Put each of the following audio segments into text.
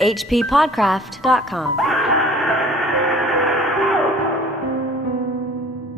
hppodcraft.com.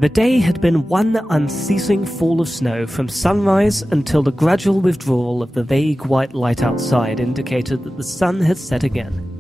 The day had been one unceasing fall of snow from sunrise until the gradual withdrawal of the vague white light outside indicated that the sun had set again.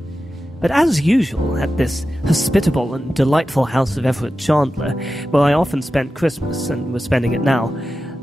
But as usual at this hospitable and delightful house of Everard Chandler, where I often spent Christmas and was spending it now,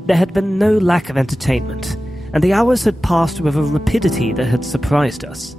there had been no lack of entertainment, and the hours had passed with a rapidity that had surprised us.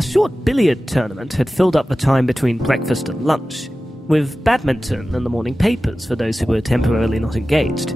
A short billiard tournament had filled up the time between breakfast and lunch, with badminton and the morning papers for those who were temporarily not engaged,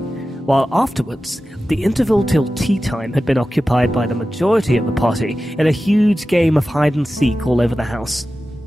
while afterwards, the interval till tea time had been occupied by the majority of the party in a huge game of hide and seek all over the house,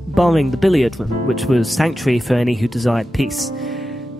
barring the billiard room, which was sanctuary for any who desired peace.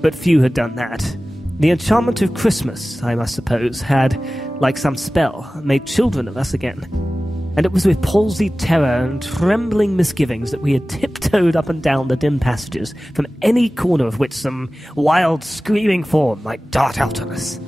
But few had done that. The enchantment of Christmas, I must suppose, had, like some spell, made children of us again and it was with palsied terror and trembling misgivings that we had tiptoed up and down the dim passages from any corner of which some wild, screaming form might dart out on us.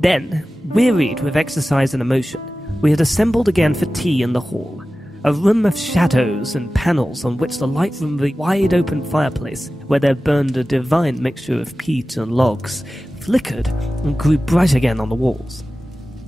Then, wearied with exercise and emotion, we had assembled again for tea in the hall, a room of shadows and panels on which the light from the wide open fireplace, where there burned a divine mixture of peat and logs, flickered and grew bright again on the walls.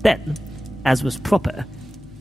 Then, as was proper,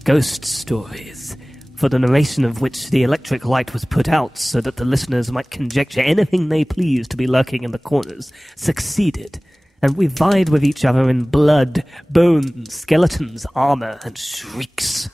ghost stories, for the narration of which the electric light was put out so that the listeners might conjecture anything they pleased to be lurking in the corners, succeeded, and we vied with each other in blood, bones, skeletons, armor, and shrieks.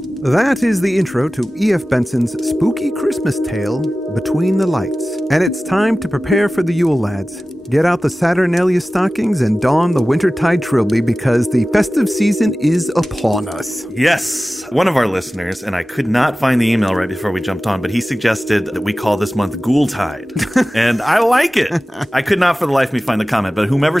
That is the intro to E.F. Benson's spooky Christmas tale, Between the Lights. And it's time to prepare for the Yule lads. Get out the Saturnalia stockings and don the Wintertide trilby because the festive season is upon us. Yes, one of our listeners, and I could not find the email right before we jumped on, but he suggested that we call this month Ghoultide. and I like it. I could not for the life of me find the comment, but whomever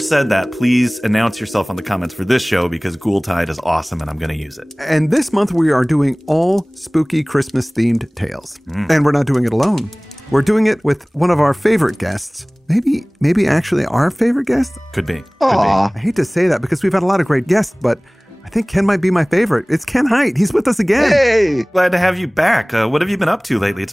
said that, please announce yourself on the comments for this show because Ghoultide is awesome and I'm going to use it. And this month we are doing all spooky Christmas themed tales. Mm. And we're not doing it alone. We're doing it with one of our favorite guests. Maybe, maybe actually our favorite guest. Could be. Oh I hate to say that because we've had a lot of great guests, but I think Ken might be my favorite. It's Ken Hite. He's with us again. Hey! Glad to have you back. Uh, what have you been up to lately? It's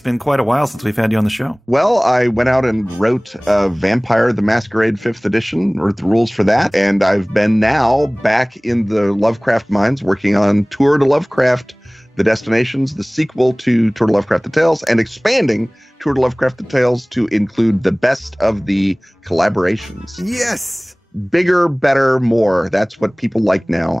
been quite a while since we've had you on the show. Well, I went out and wrote uh, Vampire the Masquerade 5th edition, wrote the rules for that. And I've been now back in the Lovecraft mines working on Tour de Lovecraft, the destinations, the sequel to Tour de Lovecraft the Tales, and expanding Tour de Lovecraft the Tales to include the best of the collaborations. Yes. Bigger, better, more. That's what people like now.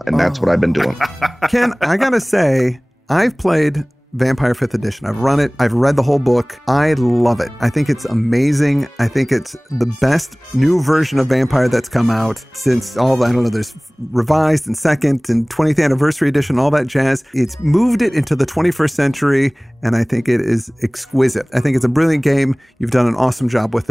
And that's what I've been doing. Ken, I gotta say, I've played Vampire 5th Edition. I've run it, I've read the whole book. I love it. I think it's amazing. I think it's the best new version of Vampire that's come out since all the, I don't know, there's revised and second and 20th anniversary edition, all that jazz. It's moved it into the 21st century, and I think it is exquisite. I think it's a brilliant game. You've done an awesome job with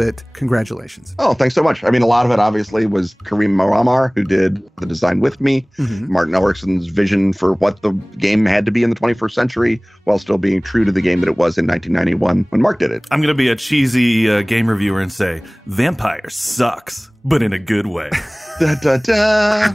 it. Congratulations. Oh, thanks so much. I mean, a lot of it obviously was Karim Muammar, who did the design with me. Mm-hmm. Martin Ericsson's vision for what the game had to be in the 21st century, while still being true to the game that it was in 1991 when Mark did it. I'm going to be a cheesy uh, game reviewer and say Vampire sucks, but in a good way. Da, da, da.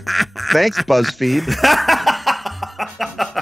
Thanks, BuzzFeed.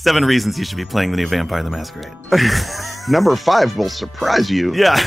Seven reasons you should be playing the new Vampire the Masquerade. Number five will surprise you. Yeah.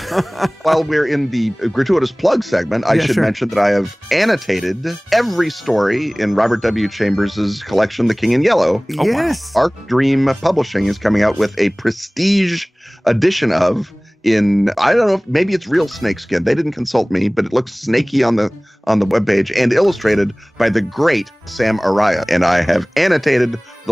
While we're in the gratuitous plug segment, I Yeah, should sure. mention that I have annotated every story in Robert W. Chambers' collection, The King in Yellow. yes. Arc Dream Publishing is coming out with a prestige edition of in I don't know if maybe it's real snakeskin. They didn't consult me, but it looks snaky on the on the webpage and illustrated by the great Sam Araya. And I have annotated the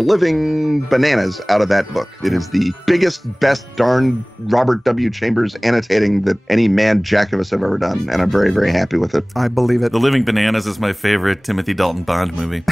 living bananas out of that book. It is the biggest, best darn Robert W. Chambers annotating that any man jack of us have ever done. And I'm very, very happy with it. I believe it. the Living Bananas is my favorite Timothy Dalton Bond movie.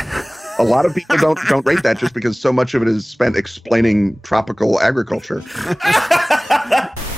A lot of people don't don't rate that just because so much of it is spent explaining tropical agriculture.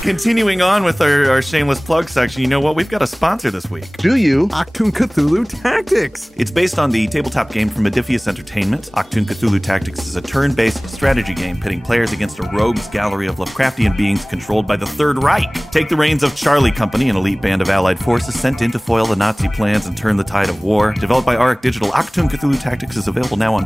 Continuing on with our, our shameless plug section, you know what? We've got a sponsor this week. Do you? Achtung Cthulhu Tactics. It's based on the tabletop game from Modiphius Entertainment. Achtung Cthulhu Tactics is a turn based strategy game pitting players against a rogues gallery of Lovecraftian beings controlled by the Third Reich. Take the reins of Charlie Company, an elite band of allied forces sent in to foil the Nazi plans and turn the tide of war. Developed by Auric Digital, Achtung Cthulhu Tactics is available now on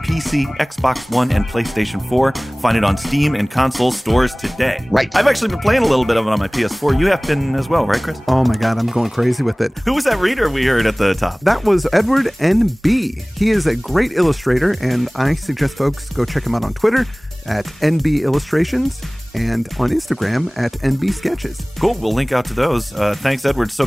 PC, Xbox One, and PlayStation 4. Find it on Steam and console stores today. Right. I've actually been playing a little bit of it on my PS4. You have been as well, right, Chris? Oh my god, I'm going crazy with it. Who was that reader we heard at the top? That was Edward NB. He is a great illustrator, and I suggest folks go check him out on Twitter at NB Illustrations and on Instagram at NB Sketches. Cool. We'll link out to those. Uh, thanks, Edward. So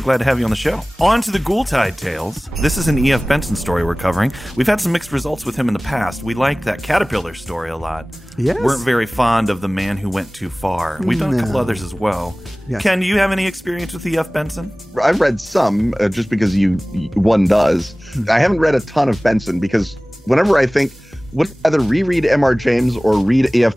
glad to have you on the show. On to the Ghoultide Tales. This is an E.F. Benson story we're covering. We've had some mixed results with him in the past. We liked that Caterpillar story a lot. Yes. Weren't very fond of The Man Who Went Too Far. We've done a couple others as well. Yes. Ken, do you have any experience with E.F. Benson? I've read some uh, just because you one does. I haven't read a ton of Benson because whenever I think would either reread M.R. James or read E.F.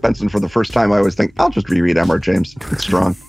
Benson for the first time, I always think I'll just reread M.R. James. It's strong.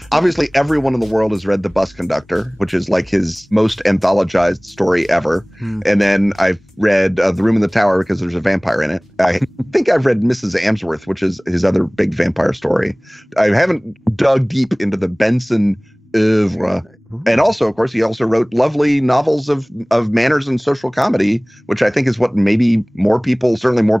Obviously, everyone in the world has read The Bus Conductor, which is like his most anthologized story ever. And then I've read uh, The Room in the Tower because there's a vampire in it. I think I've read Mrs. Amworth, which is his other big vampire story. I haven't dug deep into the Benson oeuvre. And also, of course, he also wrote lovely novels of of manners and social comedy, which I think is what maybe more people, certainly more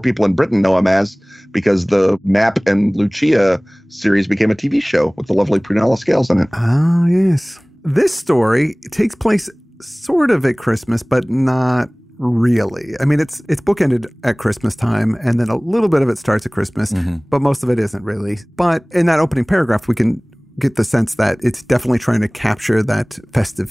people in Britain, know him as, because the Mapp and Lucia series became a TV show with the lovely Prunella Scales in it. Oh, yes. This story takes place sort of at Christmas, but not really. I mean, it's it's bookended at Christmas time, and then a little bit of it starts at Christmas, mm-hmm. but most of it isn't really. But in that opening paragraph, we can get the sense that it's definitely trying to capture that festive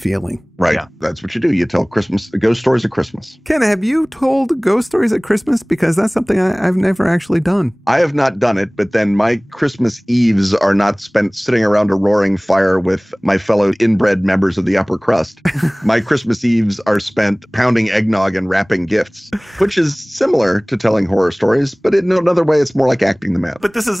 feeling. Right. Yeah. That's what you do. You tell Christmas ghost stories at Christmas. Ken, have you told ghost stories at Christmas? Because that's something I, I've never actually done. I have not done it, but then my Christmas Eves are not spent sitting around a roaring fire with my fellow inbred members of the upper crust. my Christmas Eves are spent pounding eggnog and wrapping gifts, which is similar to telling horror stories, but in another way, it's more like acting them out. But this is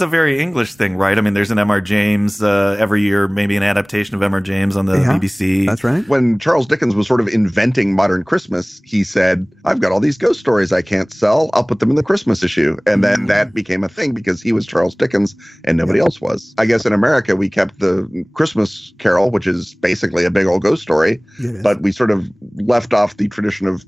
a very English thing, right? I mean, there's an M.R. James uh, every year, maybe an adaptation of M.R. James on the Yeah, BBC. That's right. when Charles Dickens was sort of inventing modern Christmas, he said, I've got all these ghost stories I can't sell. I'll put them in the Christmas issue. And then mm. that became a thing because he was Charles Dickens and nobody else was. I guess in America, we kept the Christmas Carol, which is basically a big old ghost story, is. but we sort of left off the tradition of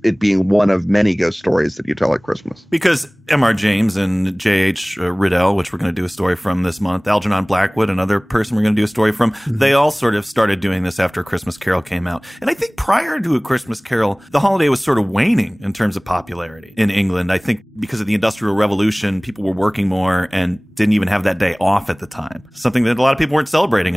it being one of many ghost stories that you tell at Christmas. Because M.R. James and J.H. Uh, Riddell, which we're going to do a story from this month, Algernon Blackwood, another person we're going to do a story from, mm-hmm. they all sort of started doing this after Christmas Carol came out. And I think prior to A Christmas Carol, the holiday was sort of waning in terms of popularity in England. I think because of the Industrial Revolution, people were working more and didn't even have that day off at the time. Something that a lot of people weren't celebrating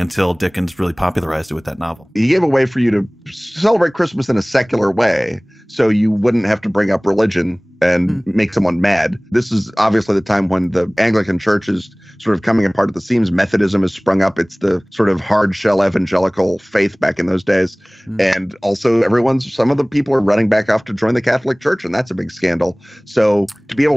until Dickens really popularized it with that novel. He gave a way for you to celebrate Christmas in a secular way so you wouldn't have to bring up religion and hmm. make someone mad. This is obviously the time when the Anglican Church is sort of coming apart at the seams. Methodism has sprung up. It's the sort of hard shell evangelical faith back in those days. Hmm. And also, everyone's, some of the people are running back off to join the Catholic Church, and that's a big scandal. So to be able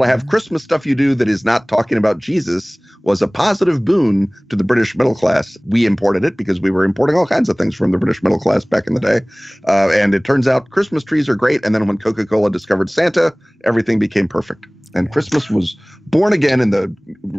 to have hmm. Christmas stuff you do that is not talking about Jesus was a positive boon to the British middle class. We imported it because we were importing all kinds of things from the British middle class back in the day. Uh, and it turns out Christmas trees are great. And then when Coca Cola discovered Santa, everything became perfect. And Christmas was born again in the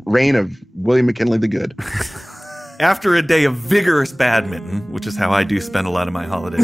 reign of William McKinley the Good. After a day of vigorous badminton, which is how I do spend a lot of my holiday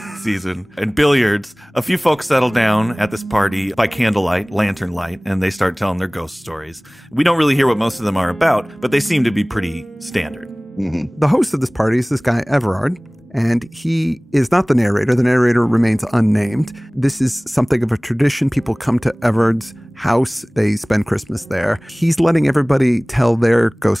season, and billiards, a few folks settle down at this party by candlelight, lantern light, and they start telling their ghost stories. We don't really hear what most of them are about, but they seem to be pretty standard. Mm-hmm. the host of this party is this guy Everard, and he is not the narrator. The narrator remains unnamed. This is something of a tradition. People come to Everard's house, they spend Christmas there. He's letting everybody tell their ghost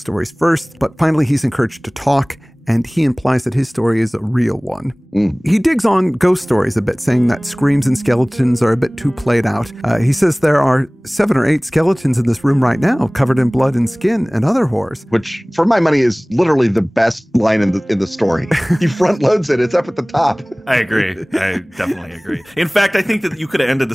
stories first, but finally he's encouraged to talk. And he implies that his story is a real one. He digs on ghost stories a bit, saying that screams and skeletons are a bit too played out. Uh, he says there are seven or eight skeletons in this room right now, covered in blood and skin and other horrors. Which, for my money, is literally the best line in the in the story. he front loads it; it's up at the top. I agree. I definitely agree. In fact, I think that you could have ended the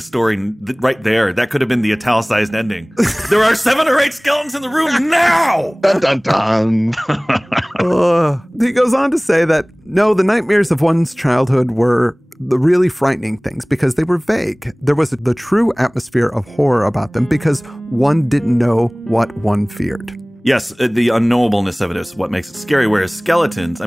story right there. That could have been the italicized ending. There are seven or eight skeletons in the room now. Dun dun dun. Uh, he goes on to say that no, the nightmares of one's childhood were the really frightening things because they were vague. There was the true atmosphere of horror about them because one didn't know what one feared. Yes, uh, the unknowableness of it is what makes it scary. Whereas skeletons, I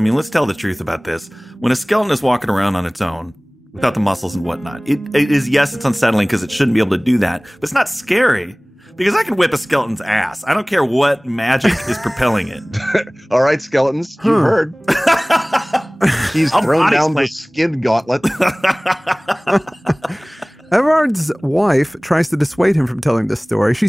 mean, let's tell the truth about this. When a skeleton is walking around on its own, without the muscles and whatnot, it, it is, yes, it's unsettling because it shouldn't be able to do that, but it's not scary because I can whip a skeleton's ass. I don't care what magic is propelling it. All right, skeletons, you heard. He's I'll thrown body down the skin gauntlet. Everard's wife tries to dissuade him from telling this story. She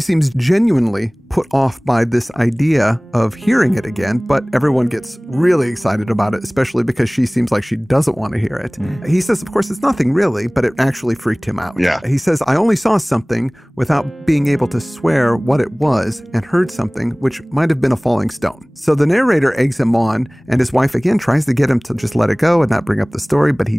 seems genuinely put off by this idea of hearing it again, but everyone gets really excited about it, especially because she seems like she doesn't want to hear it. Mm. He says, of course, it's nothing really, but it actually freaked him out. Yeah. He says, I only saw something without being able to swear what it was and heard something which might have been a falling stone. So the narrator eggs him on, and his wife again tries to get him to just let it go and not bring up the story, but he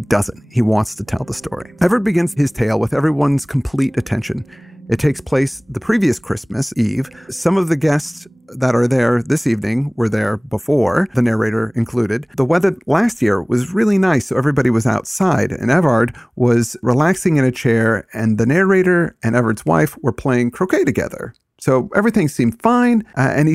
doesn't. He wants to tell the story. Everard begins his tale with everyone's complete attention. It takes place the previous Christmas Eve. Some of the guests that are there this evening were there before, the narrator included. The weather last year was really nice, so everybody was outside, and Everard was relaxing in a chair, and the narrator and Everard's wife were playing croquet together. So everything seemed fine, uh, and he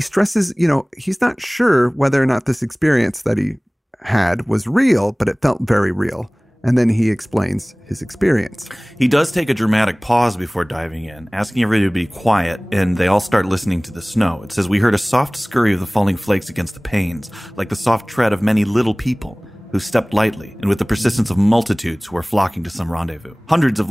stresses, you know, he's not sure whether or not this experience that he had was real, but it felt very real. And then he explains his experience. He does take a dramatic pause before diving in, asking everybody to be quiet, and they all start listening to the snow. It says, We heard a soft scurry of the falling flakes against the panes, like the soft tread of many little people who stepped lightly, and with the persistence of multitudes who were flocking to some rendezvous. Hundreds of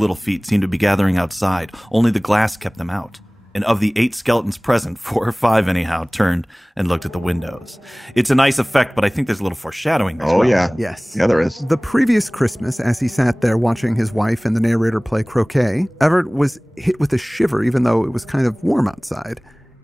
little feet seemed to be gathering outside, only the glass kept them out. And of the eight skeletons present, four or five anyhow turned and looked at the windows. It's a nice effect, but I think there's a little foreshadowing. as Oh well. yeah, Yes. yeah, there is. The previous Christmas, as he sat there watching his wife and the narrator play croquet, Everard was hit with a shiver, even though it was kind of warm outside.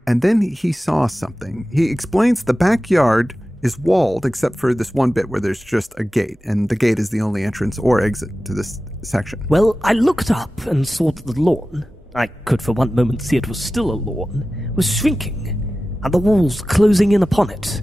And then he saw something. He explains the backyard is walled except for this one bit where there's just a gate, and the gate is the only entrance or exit to this section. Well, I looked up and saw that the lawn, I could for one moment see it was still a lawn, was shrinking, and the walls closing in upon it.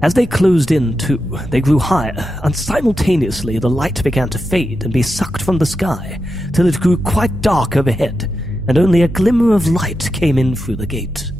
As they closed in, too, they grew higher, and simultaneously the light began to fade and be sucked from the sky, till it grew quite dark overhead, and only a glimmer of light came in through the gate.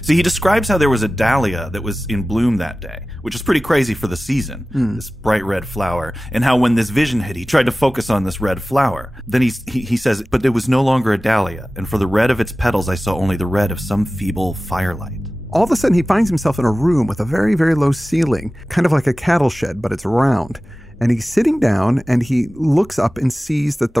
See, he describes how there was a dahlia that was in bloom that day, which is pretty crazy for the season, hmm. this bright red flower, and how when this vision hit, he tried to focus on this red flower. Then he's, he, he says, but it was no longer a dahlia, and for the red of its petals, I saw only the red of some feeble firelight. All of a sudden, he finds himself in a room with a very, very low ceiling, kind of like a cattle shed, but it's round. And he's sitting down and he looks up and sees that the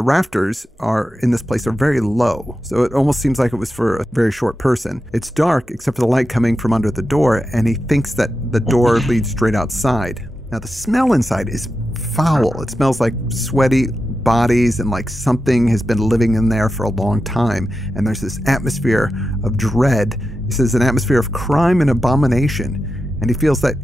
rafters are in this place are very low. So it almost seems like it was for a very short person. It's dark except for the light coming from under the door, and he thinks that the door leads straight outside. Now, the smell inside is foul. It smells like sweaty bodies and like something has been living in there for a long time. And there's this atmosphere of dread. He says an atmosphere of crime and abomination. And he feels that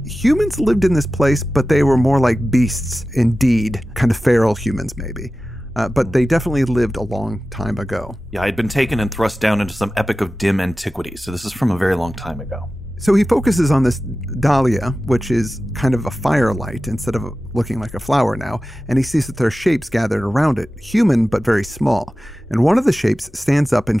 humans lived in this place, but they were more like beasts indeed, kind of feral humans maybe. Uh, but they definitely lived a long time ago. Yeah, I'd been taken and thrust down into some epic of dim antiquity, so this is from a very long time ago. So he focuses on this dahlia, which is kind of a firelight instead of looking like a flower now, and he sees that there are shapes gathered around it, human but very small. And one of the shapes stands up and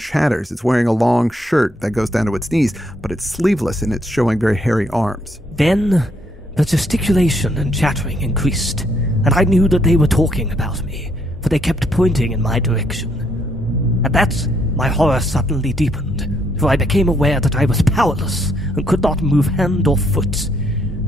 chatters. It's wearing a long shirt that goes down to its knees, but it's sleeveless and it's showing very hairy arms. Then the gesticulation and chattering increased, and I knew that they were talking about me, for they kept pointing in my direction. At that, my horror suddenly deepened, for I became aware that I was powerless and could not move hand or foot.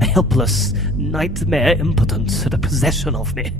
A helpless, nightmare impotence had a possession of me.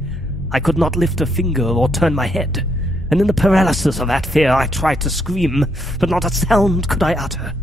I could not lift a finger or turn my head, and in the paralysis of that fear I tried to scream, but not a sound could I utter.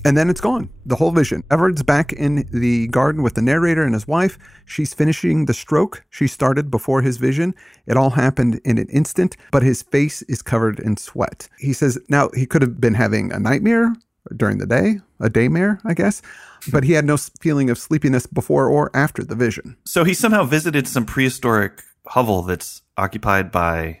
And then it's gone, the whole vision. Everard's back in the garden with the narrator and his wife. She's finishing the stroke she started before his vision. It all happened in an instant, but his face is covered in sweat. He says now he could have been having a nightmare during the day, a daymare, I guess, but he had no feeling of sleepiness before or after the vision. So he somehow visited some prehistoric hovel that's occupied by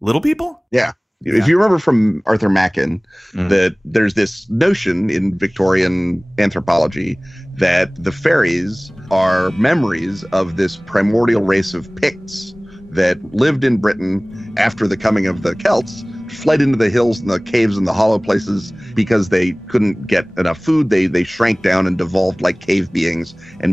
little people? Yeah. If you remember from Arthur Machen, Mm. that there's this notion in Victorian anthropology that the fairies are memories of this primordial race of Picts that lived in Britain after the coming of the Celts, fled into the hills and the caves and the hollow places because they couldn't get enough food. They they shrank down and devolved like cave beings and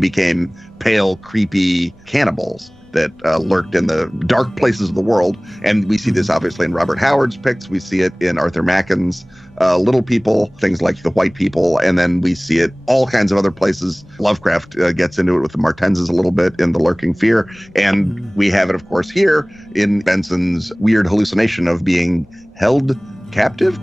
became pale, creepy cannibals that uh, lurked in the dark places of the world. And we see this obviously in Robert Howard's Picts. We see it in Arthur Machen's uh, Little People, things like the White People, and then we see it all kinds of other places. Lovecraft uh, gets into it with the Martenses a little bit in The Lurking Fear, and we have it, of course, here in Benson's weird hallucination of being held captive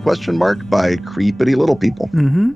question mark by creepity little people.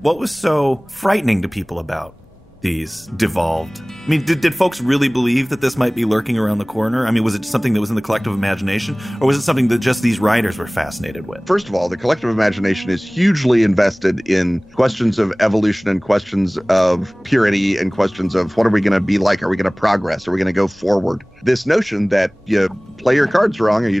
What was so frightening to people about these devolved? I mean, did, did folks really believe that this might be lurking around the corner? I mean, was it something that was in the collective imagination, or was it something that just these writers were fascinated with? First of all, the collective imagination is hugely invested in questions of evolution and questions of purity and questions of what are we going to be like? Are we going to progress? Are we going to go forward? This notion that you play your cards wrong or you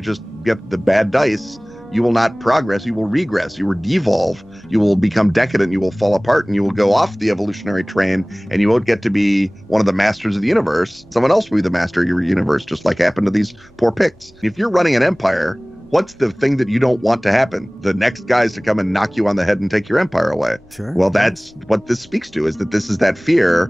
just get the bad dice, you will not progress, you will regress, you will devolve, you will become decadent, you will fall apart, and you will go off the evolutionary train, and you won't get to be one of the masters of the universe. Someone else will be the master of your universe, just like happened to these poor Picts. If you're running an empire, what's the thing that you don't want to happen? The next guys to come and knock you on the head and take your empire away. Sure. Well, that's what this speaks to is that this is that fear.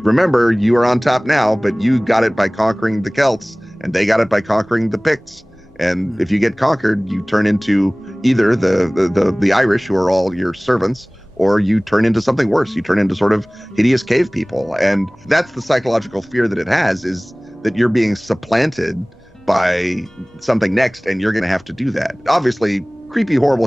Remember, you are on top now, but you got it by conquering the Celts, and they got it by conquering the Picts. And if you get conquered, you turn into either the, the the the Irish, who are all your servants, or you turn into something worse. You turn into sort of hideous cave people, and that's the psychological fear that it has is that you're being supplanted by something next, and you're going to have to do that. Obviously, creepy, horrible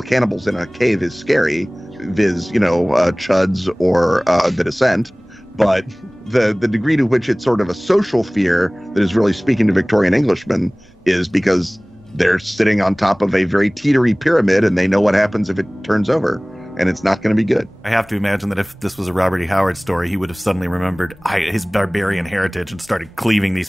cannibals in a cave is scary, viz, you know, uh, Chuds or uh, The Descent. But the the degree to which it's sort of a social fear that is really speaking to Victorian Englishmen is because they're sitting on top of a very teetery pyramid, and they know what happens if it turns over, and it's not going to be good. I have to imagine that if this was a Robert E. Howard story, he would have suddenly remembered his barbarian heritage and started cleaving these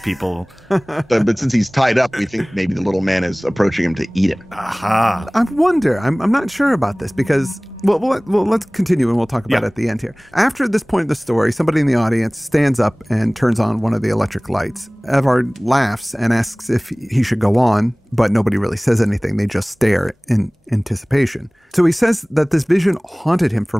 people. But, but since he's tied up, we think maybe the little man is approaching him to eat it. Aha. I wonder. I'm, I'm not sure about this because well, well, well, let's continue and we'll talk about Yeah. it at the end here. After this point of the story, somebody in the audience stands up and turns on one of the electric lights. Everard laughs and asks if he should go on, but nobody really says anything. They just stare in anticipation. So he says that this vision haunted him for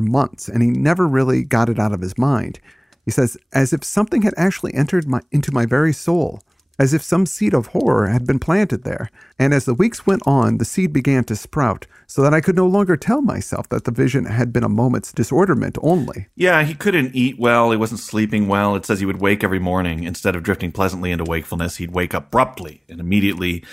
months and he never really got it out of his mind. He says, as if something had actually entered my, into my very soul as if some seed of horror had been planted there. And as the weeks went on, the seed began to sprout, so that I could no longer tell myself that the vision had been a moment's disorderment only. Yeah, he couldn't eat well. He wasn't sleeping well. It says he would wake every morning. Instead of drifting pleasantly into wakefulness, he'd wake abruptly and immediately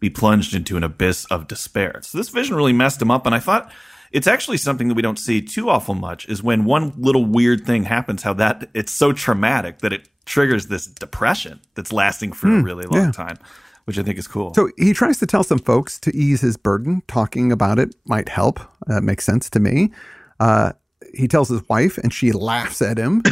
be plunged into an abyss of despair. So this vision really messed him up. And I thought it's actually something that we don't see too awful much is when one little weird thing happens, how that it's so traumatic that it triggers this depression that's lasting for a really long yeah. time, which I think is cool. So he tries to tell some folks to ease his burden. Talking about it might help. That makes sense to me. Uh, he tells his wife, and she laughs at him.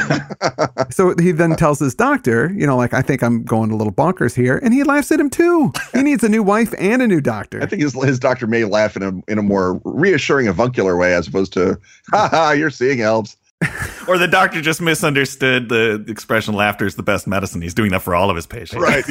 so he then tells his doctor, you know, like, I think I'm going a little bonkers here. And he laughs at him too. He needs a new wife and a new doctor. I think his, his doctor may laugh in a in a more reassuring, avuncular way as opposed to, ha ha, you're seeing elves. or the doctor just misunderstood the expression laughter is the best medicine. He's doing that for all of his patients. Right.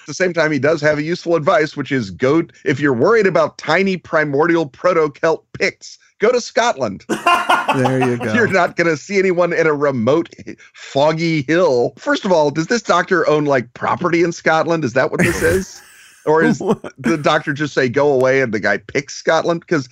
At the same time, he does have a useful advice, which is go if you're worried about tiny primordial proto Celt Picts, go to Scotland. there you go. You're not going to see anyone in a remote, foggy hill. First of all, does this doctor own like property in Scotland? Is that what this is? Or is the doctor just say go away and the guy picks Scotland? Because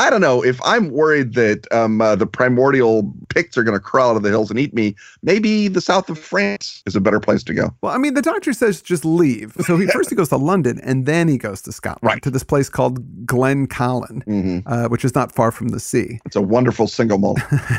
I don't know if I'm worried that um, uh, the primordial Picts are going to crawl out of the hills and eat me. Maybe the south of France is a better place to go. Well, I mean, the doctor says just leave. So he first he goes to London and then he goes to Scotland, Right. to this place called Glen Callan, Mhm. uh, which is not far from the sea. It's a wonderful single malt.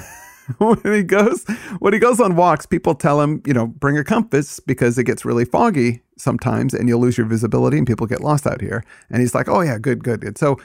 when he goes when he goes on walks, people tell him, you know, bring a compass because it gets really foggy sometimes and you'll lose your visibility and people get lost out here. And he's like, oh yeah, good, good, good. So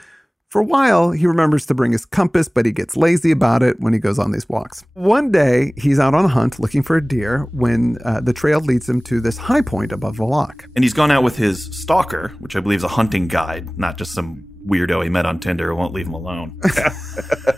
for a while, he remembers to bring his compass, but he gets lazy about it when he goes on these walks. One day, he's out on a hunt looking for a deer when uh, the trail leads him to this high point above the loch. And he's gone out with his stalker, which I believe is a hunting guide, not just some weirdo he met on Tinder who won't leave him alone.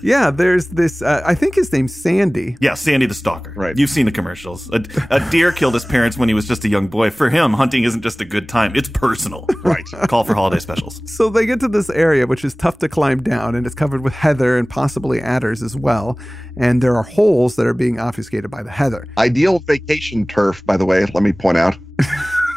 Yeah, there's this, uh, I think his name's Sandy. yeah, Sandy the stalker. Right. You've seen the commercials. A, a deer killed his parents when he was just a young boy. For him, hunting isn't just a good time, it's personal. Right. Call for holiday specials. So they get to this area, which is tough to climb down, and it's covered with heather and possibly adders as well. And there are holes that are being obfuscated by the heather. Ideal vacation turf, by the way, let me point out.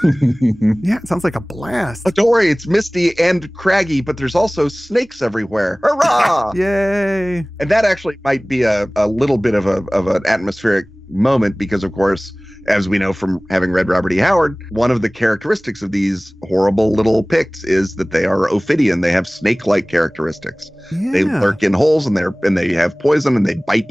Yeah, it sounds like a blast. Oh, don't worry, it's misty and craggy, but there's also snakes everywhere. Hurrah! Yay! and that actually might be a, a little bit of a of an atmospheric moment because of course as we know from having read robert e howard one of the characteristics of these horrible little picts is that they are ophidian they have snake-like characteristics Yeah. they lurk in holes and they're and they have poison and they bite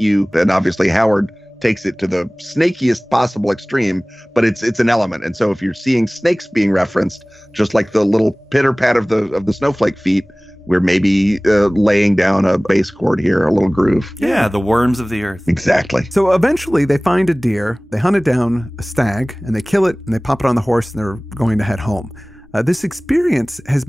you and obviously howard takes it to the snakiest possible extreme but it's it's an element and so if you're seeing snakes being referenced just like the little pitter pat of the of the snowflake feet we're maybe uh, laying down a bass chord here a little groove Yeah, the worms of the earth. exactly So eventually they find a deer, they hunt it down, a stag, and they kill it and they pop it on the horse and they're going to head home. Uh, this experience has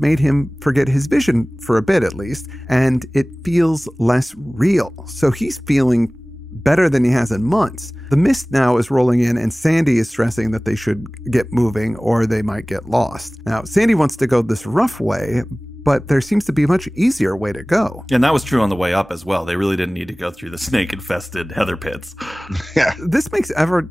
made him forget his vision for a bit at least, and it feels less real. So he's feeling better than he has in months. The mist now is rolling in, and Sandy is stressing that they should get moving or they might get lost. Now, Sandy wants to go this rough way, but there seems to be a much easier way to go. And that was true on the way up as well. They really didn't need to go through the snake infested heather pits. yeah. This makes Everard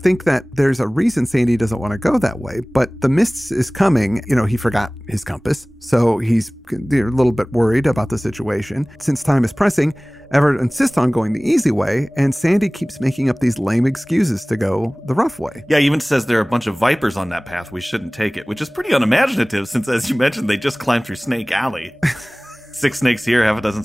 think that there's a reason Sandy doesn't want to go that way, but the mist is coming. You know, he forgot his compass, so he's a little bit worried about the situation. Since time is pressing, Everard insists on going the easy way, and Sandy keeps making up these lame excuses to go the rough way. Yeah, he even says there are a bunch of vipers on that path. We shouldn't take it, which is pretty unimaginative since, as you mentioned, they just climbed through Snake Alley. Six snakes here, half a dozen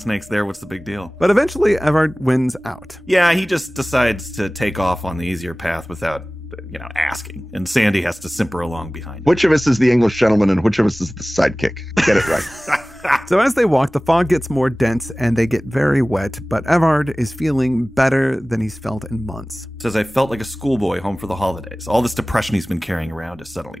snakes there. What's the big deal? But eventually, Everard wins out. Yeah, he just decides to take off on the easier path without, you know, asking. And Sandy has to simper along behind. which of us is the english gentleman and which of us is the sidekick get it right So as they walk, the fog gets more dense and they get very wet, but Everard is feeling better than he's felt in months. Says, I felt like a schoolboy home for the holidays. All this depression he's been carrying around is suddenly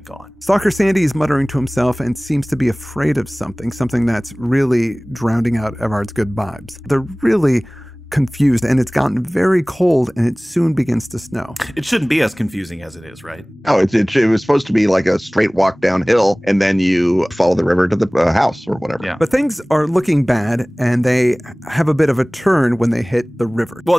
gone. Stalker Sandy is muttering to himself and seems to be afraid of something, something that's really drowning out Everard's good vibes. They're really confused, and it's gotten very cold, and it soon begins to snow. It shouldn't be as confusing as it is, right? oh it, it, it was supposed to be like a straight walk downhill and then you follow the river to the uh, house or whatever Yeah. But things are looking bad, and they have a bit of a turn when they hit the river. Well,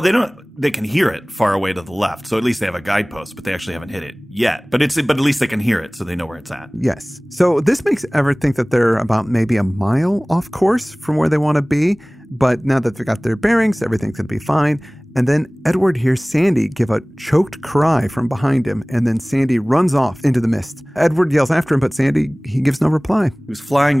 they don't. They can hear it far away to the left, so at least they have a guidepost. But they actually haven't hit it yet. But it's but at least they can hear it, so they know where it's at. Yes. So this makes Everard think that they're about maybe a mile off course from where they want to be. But now that they've got their bearings, everything's going to be fine. And then Edward hears Sandy give a choked cry from behind him, and then Sandy runs off into the mist. Edward yells after him, but Sandy, he gives no reply. He was flying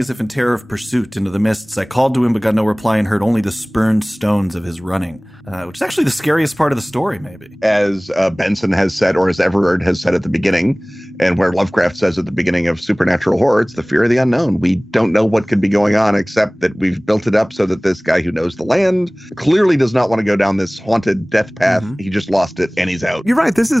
as if in terror of pursuit into the mists. I called to him, but got no reply, and heard only the spurned stones of his running, uh, which is actually the scariest part of the story, maybe. as uh, benson has said or as everard has said at the beginning and where lovecraft says at the beginning of supernatural horror it's the fear of the unknown we don't know what could be going on except that we've built it up so that this guy who knows the land clearly does not want to go down this haunted death path mm-hmm. he just lost it and he's out You're right. This is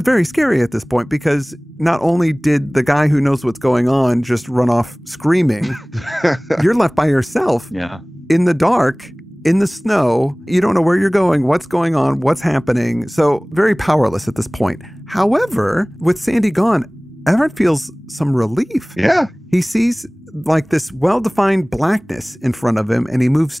very scary at this point because not only did the guy who knows what's going on just run off screaming, you're left by yourself Yeah. in the dark, in the snow. You don't know where you're going, what's going on, what's happening. So, very powerless at this point. However, with Sandy gone, Everard feels some relief. yeah He sees like this well defined blackness in front of him and he moves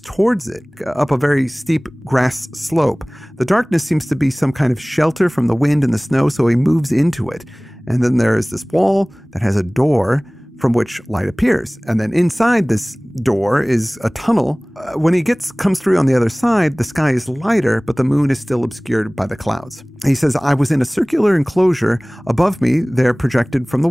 towards it up a very steep grass slope. The darkness seems to be some kind of shelter from the wind and the snow, so he moves into it. And then there is this wall that has a door from which light appears. And then inside this door is a tunnel. Uh, when he gets comes through on the other side, the sky is lighter, but the moon is still obscured by the clouds. He says, I was in a circular enclosure. Above me, there projected from the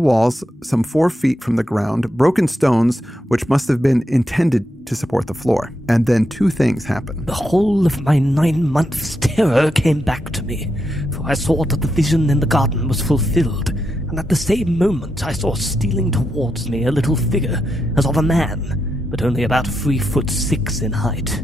walls, some four feet from the ground, broken stones which must have been intended to support the floor. And then two things happen. The whole of my nine months' terror came back to me, for I saw that the vision in the garden was fulfilled, and at the same moment I saw stealing towards me a little figure, as of a man, but only about three foot six in height.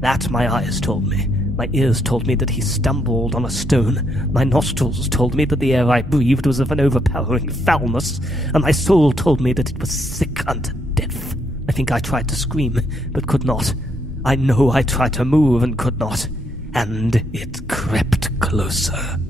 That my eyes told me. My ears told me that he stumbled on a stone. My nostrils told me that the air I breathed was of an overpowering foulness, and my soul told me that it was sick unto death. I think I tried to scream, but could not. I know I tried to move and could not. And it crept closer.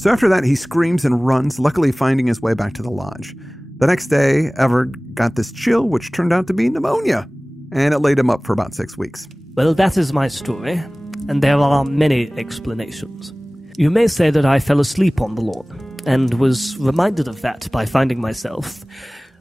So after that, he screams and runs, luckily finding his way back to the lodge. The next day, Everard got this chill, which turned out to be pneumonia, and it laid him up for about six weeks. Well, that is my story, and there are many explanations. You may say that I fell asleep on the lawn, and was reminded of that by finding myself,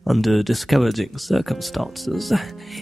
under discouraging circumstances,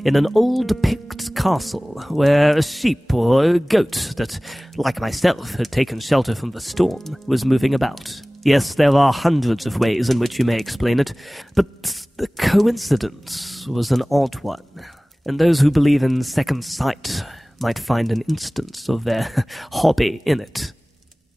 in an old Pict castle where a sheep or a goat that, like myself, had taken shelter from the storm was moving about. Yes, there are hundreds of ways in which you may explain it, but the coincidence was an odd one, and those who believe in second sight might find an instance of their hobby in it.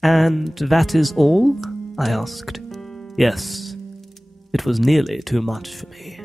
And that is all? I asked. Yes, it was nearly too much for me.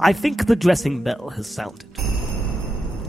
I think the dressing bell has sounded.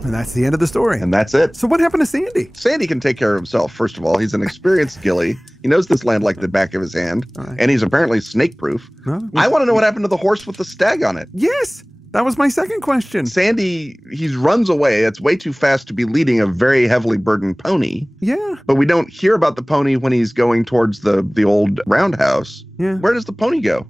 And that's the end of the story. And that's it. So what happened to Sandy? Sandy can take care of himself, first of all. He's an experienced ghillie. He knows this land like the back of his hand. right. And he's apparently snake proof. Huh? I want to know what happened to the horse with the stag on it. Yes, that was my second question. Sandy, he runs away. It's way too fast to be leading a very heavily burdened pony. Yeah, But we don't hear about the pony when he's going towards the the old roundhouse. yeah. Where does the pony go?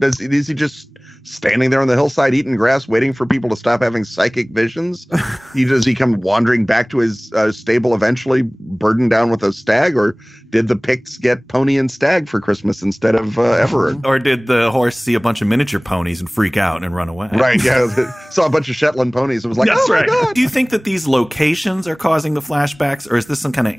Does is he just standing there on the hillside eating grass, waiting for people to stop having psychic visions? he does he come wandering back to his uh, stable eventually, burdened down with a stag, or did the Picts get pony and stag for Christmas instead of uh, Everard? Or did the horse see a bunch of miniature ponies and freak out and run away? Right, yeah. Saw a bunch of Shetland ponies. It was like, That's oh my god. Do you think that these locations are causing the flashbacks, or is this some kind of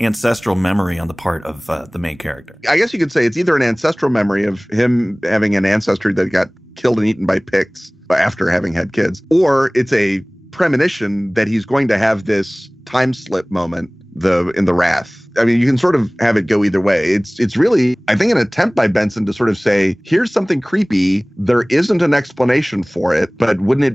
ancestral memory on the part of uh, the main character? I guess you could say it's either an ancestral memory of him having an ancestry that got killed and eaten by Picts after having had kids, or it's a premonition that he's going to have this time slip moment the in the rath. I mean, you can sort of have it go either way. It's it's really I think an attempt by Benson to sort of say, here's something creepy. There isn't an explanation for it, but wouldn't it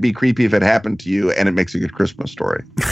be creepy if it happened to you and it makes a good Christmas story?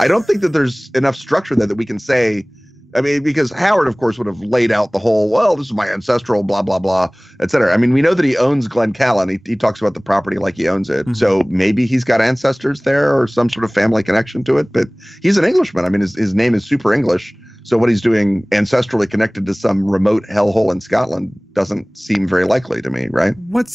I don't think that there's enough structure there that we can say I mean, because Howard, of course, would have laid out the whole, well, this is my ancestral, blah, blah, blah, et cetera. I mean, we know that he owns Glen Callan. He, he talks about the property like he owns it. Mm-hmm. So maybe he's got ancestors there or some sort of family connection to it. But he's an Englishman. I mean, his, his name is super English. So what he's doing ancestrally connected to some remote hellhole in Scotland doesn't seem very likely to me, right? What's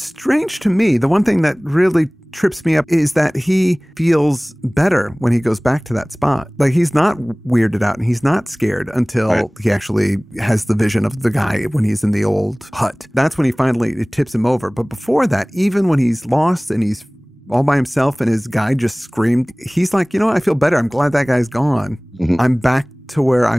strange to me, the one thing that really trips me up is that he feels better when he goes back to that spot. Like he's not weirded out and he's not scared until Right. he actually has the vision of the guy when he's in the old hut. That's when he finally it tips him over. But before that, even when he's lost and he's all by himself and his guy just screamed, he's like, you know, what? I feel better. I'm glad that guy's gone. Mhm. I'm back to where I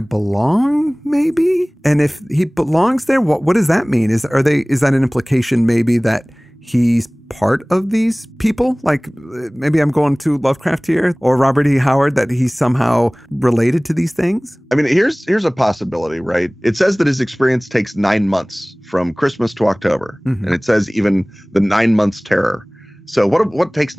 belong, maybe. And if he belongs there, what what does that mean? Is are they is that an implication maybe that he's part of these people? Like maybe I'm going to Lovecraft here or Robert E. Howard that he's somehow related to these things? I mean, here's here's a possibility, right? It says that his experience takes nine months from Christmas to October, Mhm. and it says even the nine months terror. So what what takes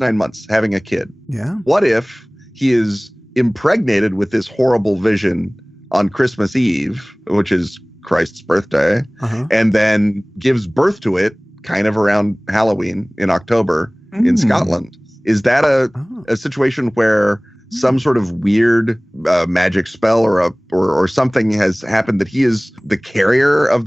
nine months? Having a kid. Yeah. What if he is impregnated with this horrible vision on Christmas Eve, which is Christ's birthday, Uh-huh. and then gives birth to it kind of around Halloween in October in Mm. Scotland? Is that a Oh. a situation where some sort of weird uh, magic spell or a or, or something has happened that he is the carrier of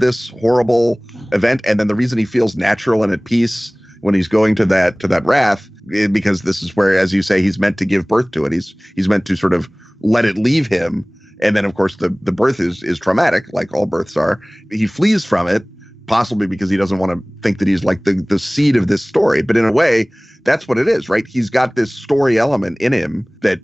this horrible event and then the reason he feels natural and at peace when he's going to that to that rath eh, because this is where as you say he's meant to give birth to it he's he's meant to sort of let it leave him and then of course the the birth is is traumatic like all births are he flees from it possibly because he doesn't want to think that he's like the, the seed of this story. But in a way, that's what it is, right? He's got this story element in him that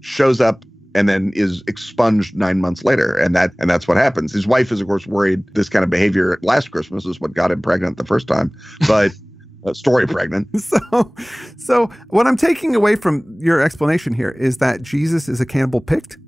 shows up and then is expunged nine months later. And that and that's what happens. His wife is of course worried this kind of behavior last Christmas is what got him pregnant the first time. But uh, story pregnant. So, so what I'm taking away from your explanation here is that Jesus is a cannibal pict.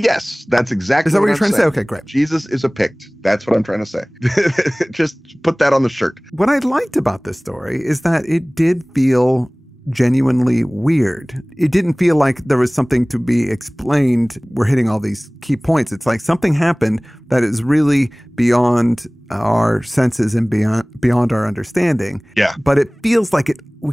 Yes, that's exactly. Is that what, what you're I'm trying saying. to say? Okay, great. Jesus is a pict. That's what I'm trying to say. Just put that on the shirt. What I liked about this story is that it did feel genuinely weird. It didn't feel like there was something to be explained. We're hitting all these key points. It's like something happened that is really beyond our senses and beyond beyond our understanding. Yeah. But it feels like it we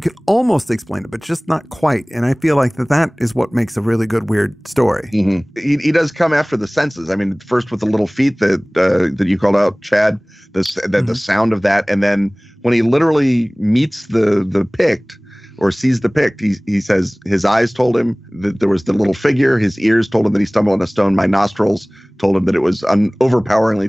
could almost explain it, but just not quite. And I feel like that that is what makes a really good weird story. Mm-hmm. He, he does come after the senses. I mean, first with the little feet that uh, that you called out, Chad. The the, Mm-hmm. the sound of that, and then when he literally meets the the pict or sees the pict, he he says his eyes told him that there was the little figure. His ears told him that he stumbled on a stone. My nostrils told him that it was un- overpoweringly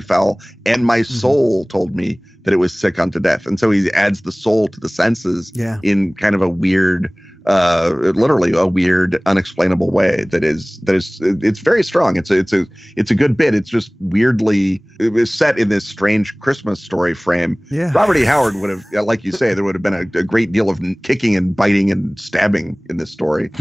foul, and my Mm-hmm. soul told me that it was sick unto death. And so he adds the soul to the senses Yeah. in kind of a weird uh literally a weird unexplainable way that is that is it's very strong it's a it's a it's a good bit it's just weirdly it was set in this strange christmas story frame Yeah. robert e howard would have like you say there would have been a, a great deal of kicking and biting and stabbing in this story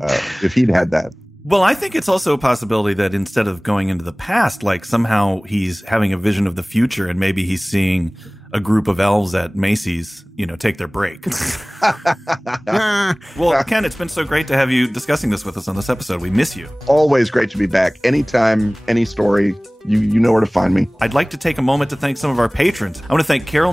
uh, if he'd had that Well, I think it's also a possibility that instead of going into the past, like somehow he's having a vision of the future and maybe he's seeing a group of elves at Macy's, you know, take their break. Well, Ken, it's been so great to have you discussing this with us on this episode. We miss you. always great to be back anytime any story you you know where to find me I'd like to take a moment to thank some of our patrons. I want to thank Carol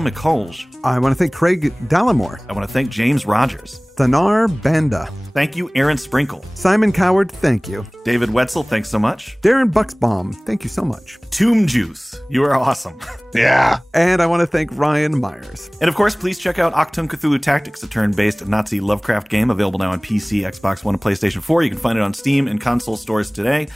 McColge. I want to thank Craig Dallimore, I want to thank James Rogers. Thanar Banda, Thank you, Aaron Sprinkle. Simon Coward, thank you. David Wetzel, thanks so much. Darren Bucksbaum, thank you so much. Tomb Juice, you are awesome. yeah And I want to thank Ryan Myers. And of course, please check out Achtung Cthulhu Tactics, a turn based Nazi Lovecraft game available now on PC, Xbox One, and PlayStation 4. You can find it on Steam and console stores today.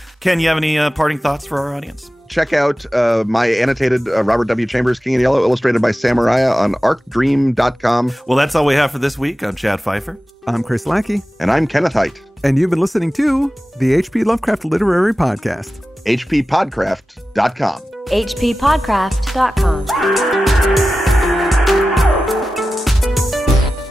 Ken, you have any uh, parting thoughts for our audience? check out uh, my annotated uh, Robert W. Chambers King in Yellow, illustrated by Sam Araya on arcdream.com. Well, that's all we have for this week. I'm Chad Fifer. I'm Chris Lackey, And I'm Kenneth Hite, and you've been listening to the HP Lovecraft Literary Podcast. hppodcraft.com. hppodcraft.com.